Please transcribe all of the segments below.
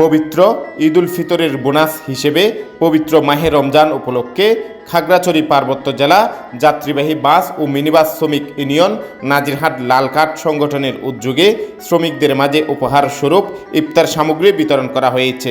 পবিত্র ঈদ উল ফিতরের বোনাস হিসেবে পবিত্র মাহে রমজান উপলক্ষে খাগড়াছড়ি পার্বত্য জেলা যাত্রীবাহী বাস ও মিনিবাস শ্রমিক ইউনিয়ন নাজিরহাট লালকাঠ সংগঠনের উদ্যোগে শ্রমিকদের মাঝে উপহার স্বরূপ ইফতার সামগ্রী বিতরণ করা হয়েছে।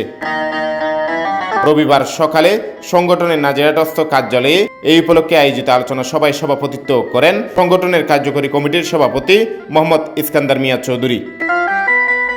রবিবার সকালে সংগঠনের নাজিরাটস্থ কার্যালয়ে এই উপলক্ষে আয়োজিত আলোচনা সভায় সভাপতিত্ব করেন সংগঠনের কার্যকরী কমিটির সভাপতি মোহাম্মদ ইস্কান্দার মিয়া চৌধুরী।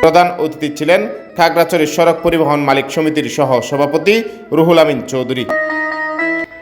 প্রধান অতিথি ছিলেন খাগড়াছড়ি সড়ক পরিবহন মালিক সমিতির সহ সভাপতি রুহুল আমিন চৌধুরী।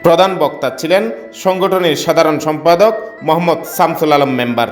প্রধান বক্তা ছিলেন সংগঠনের সাধারণ সম্পাদক মোহাম্মদ শামসুল আলম মেম্বার।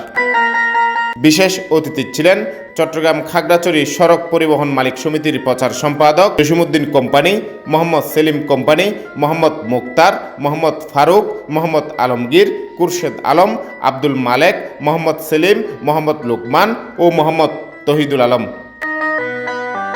বিশেষ অতিথি ছিলেন চট্টগ্রাম খাগড়াছড়ি সড়ক পরিবহন মালিক সমিতির প্রচার সম্পাদক জসিমুদ্দিন কোম্পানি, মোহাম্মদ সেলিম কোম্পানি, মোহাম্মদ মুক্তার, মোহাম্মদ ফারুক, মোহাম্মদ আলমগীর কুরশেদ আলম, আব্দুল মালেক, মোহাম্মদ সেলিম, মোহাম্মদ লুকমান ও মোহাম্মদ তহিদুল আলম।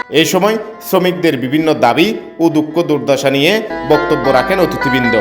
এই সময় শ্রমিকদের বিভিন্ন দাবি ও দুঃখ দুর্দশা নিয়ে বক্তব্য রাখেন অতিথিবৃন্দ।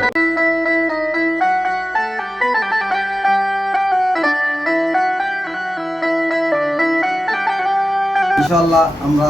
ইনশাল্লাহ আমরা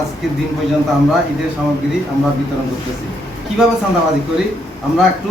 আজকের দিন পর্যন্ত আমরা ঈদের সামগ্রী আমরা বিতরণ করতেছি। কীভাবে চাঁদাবাজি করি? আমরা একটু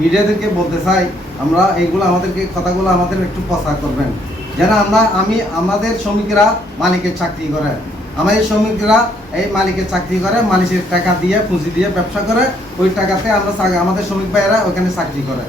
মিডিয়াদেরকে বলতে চাই, আমরা এইগুলো আমাদেরকে কথাগুলো আমাদের একটু প্রচার করবেন। যেন আমরা, আমি, আমাদের শ্রমিকরা মালিকের চাকরি করে আমাদের শ্রমিকরা এই মালিকের চাকরি করে মালিকের টাকা দিয়ে, পুঁজি দিয়ে ব্যবসা করে, ওই টাকাতে আমরা আমাদের শ্রমিক ভাইয়েরা ওখানে চাকরি করে।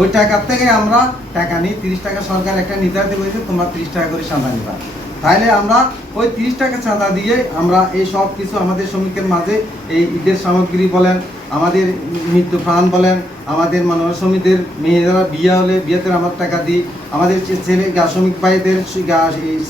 ওই টাকার থেকে আমরা টাকা নিই, তিরিশ টাকা সরকার একটা নির্ধারিত করেছে তোমরা তিরিশ টাকা করে চাঁদা নিবা। তাহলে আমরা ওই তিরিশ টাকা চাঁদা দিয়ে আমরা এই সব কিছু আমাদের শ্রমিকের মাঝে এই ঈদের সামগ্রী বলেন, আমাদের মৃত্যু প্রাণ বলেন, আমাদের মানে শ্রমিকদের মেয়েরা বিয়ে হলে বিয়েতে আমরা টাকা দিই, আমাদের ছেলে শ্রমিক ভাইদের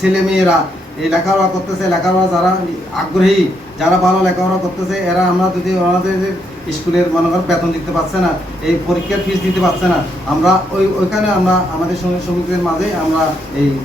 ছেলে মেয়েরা এই লেখাপড়া করতেছে, লেখাপড়া যারা আগ্রহী, যারা ভালো লেখাপড়া করতেছে, এরা আমরা যদি আমাদের স্কুলের মনে করেন বেতন দিতে পারছে না, এই পরীক্ষার ফিস দিতে পারছে না, আমরা ওই, ওইখানে আমরা আমাদের শ্রমিক- শ্রমিকদের মাঝে আমরা এই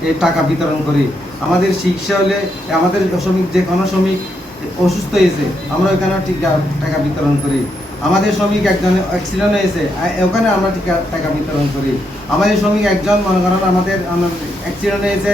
এই টাকা বিতরণ করি। আমাদের চিকিৎসা হলে আমাদের শ্রমিক যে কোনো শ্রমিক অসুস্থ হয়েছে, আমরা ওইখানে টাকা বিতরণ করি। আমাদের শ্রমিক একজন অ্যাক্সিডেন্ট হয়েছে। ওখানে আমরা টিকা বিতরণ করি। আমাদের শ্রমিক একজন, মনে করেন আমাদের অ্যাক্সিডেন্ট হয়েছে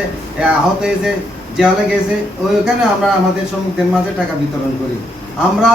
আহত হয়েছে, জেলে গেছে ওইখানে আমরা আমাদের শ্রমিকদের মাঝে টাকা বিতরণ করি। আমরা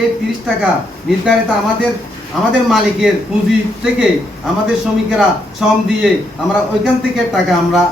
এই তিরিশ টাকা নির্ধারিত আমাদের আমাদের মালিকের পুঁজি থেকে আমাদের শ্রমিকেরা শ্রম দিয়ে আমরা ওইখান থেকে টাকা আমরা,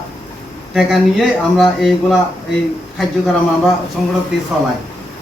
টাকা নিয়ে আমরা এইগুলা, এই কার্যক্রম আমরা সংগঠন দিয়ে চলাই।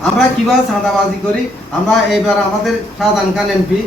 আমরা কীভাবে চাঁদাবাজি করি? আমরা এইবার আমাদের শাহজাহান খান এমপি,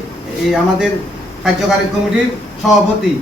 এই আমাদের কার্যকারী কমিটির সভাপতি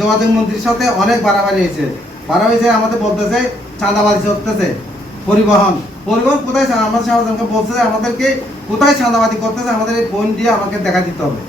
যোগাযোগ মন্ত্রীর সাথে অনেক বাড়াবাড়ি হয়েছে। বাড়াবাড়ি হয়েছে আমাদের বলতেছে, চাঁদাবাজি চলতেছে। পরিবহন। পরিবহন কোথায় আমাদের শাহজাহানকে বলছে যে আমাদেরকে কোথায় চাঁদাবাজি করতেছে, আমাদের এই ফোন দিয়ে আমাকে দেখা দিতে হবে।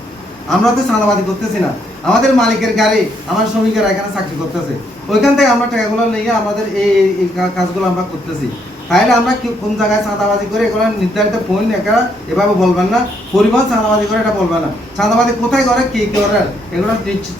আমরা তো চাঁদাবাজি করতেছি না। আমাদের মালিকের গাড়ি, আমার শ্রমিকেরা এখানে চাকরি করতেছে। ওইখান থেকে আমরা টাকাগুলো নিয়ে আমাদের এই কাজগুলো আমরা করতেছি। তাহলে আমরা কোন জায়গায় চাঁদাবাজি করে এগুলো নির্ধারিত পয়েন্ট একা এভাবে বলবেন না? পরিবহন চাঁদাবাজি করে এটা বলবেন না। চাঁদাবাজি কোথায় করে? কি করে? এগুলো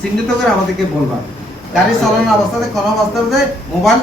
চিহ্নিত করে আমাদেরকে বলবেন। গাড়ি চালানোর অবস্থাতে কোনো অবস্থাতে মোবাইল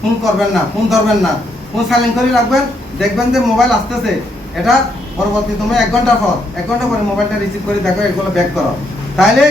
ফোন করবেন না, ফোন ধরবেন না। ফোন সাইলেন্ট করে রাখবেন। দেখবেন যে মোবাইল আসতেছে। এটা পরবর্তী তুমি এক ঘণ্টা পর, এক ঘণ্টা পরে মোবাইলটা রিসিভ করে দেখো, এগুলো ব্যাক করো। তাহলে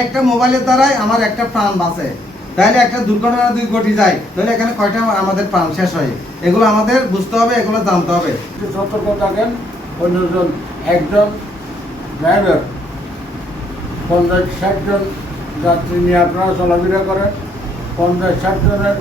একটা মোবাইলের দ্বারাই আমার একটা প্রাণ বাঁচে। তাহলে একটা দুর্ঘটনা দুই কোটি যায় তাহলে এখানে কয়টা আমাদের প্রাণ শেষ হয়? এগুলো আমাদের বুঝতে হবে এগুলো জানতে হবে। একটু সতর্ক থাকেন অন্যজন একজন ড্রাইভার পঞ্চাশ ষাট জন যাত্রী নিয়ে আপনারা চলাফেরা করেন পঞ্চাশ ষাট জনের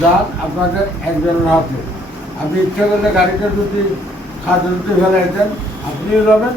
যান আপনাদের একজনের হাতে। আপনি ইচ্ছে করলে গাড়িটা যদি খাদ্য যদি ফেলে দেন আপনিও যাবেন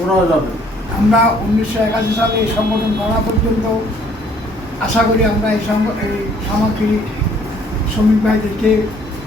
ওরাও যাবেন। আমরা উনিশশো একাশি সালে এই সংগঠন করা পর্যন্ত আশা করি আমরা এই সামগ্রী শ্রমিক ভাইদেরকে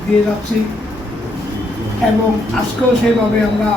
দিয়ে যাচ্ছি। এবং আজকেও সেইভাবে আমরা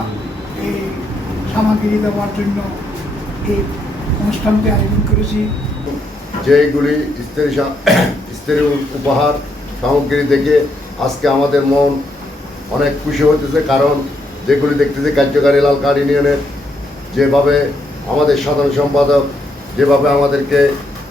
এই সামগ্রী দেওয়ার জন্য এই অনুষ্ঠানটি আয়োজন করেছি। যেগুলি স্ত্রী স্ত্রী উপহার সামগ্রী দেখে আজকে আমাদের মন অনেক খুশি হতেছে কারণ যেগুলি দেখতেছে কার্যকারী লাল কার্ড ইউনিয়নের, যেভাবে আমাদের সাধারণ সম্পাদক, যেভাবে আমাদেরকে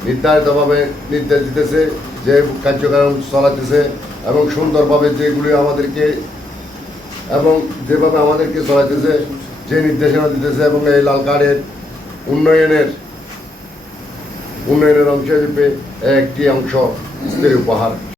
নির্ধারিতভাবে নির্দেশ দিতেছে যে কার্যক্রম চলাতেছে এবং সুন্দরভাবে যেগুলি আমাদেরকে এবং যেভাবে আমাদেরকে চলাইতেছে যে নির্দেশনা দিতেছে এবং এই লাল কার্ডের উন্নয়নের উন্নয়নের অংশ হিসেবে একটি অংশ স্ত্রী উপহার।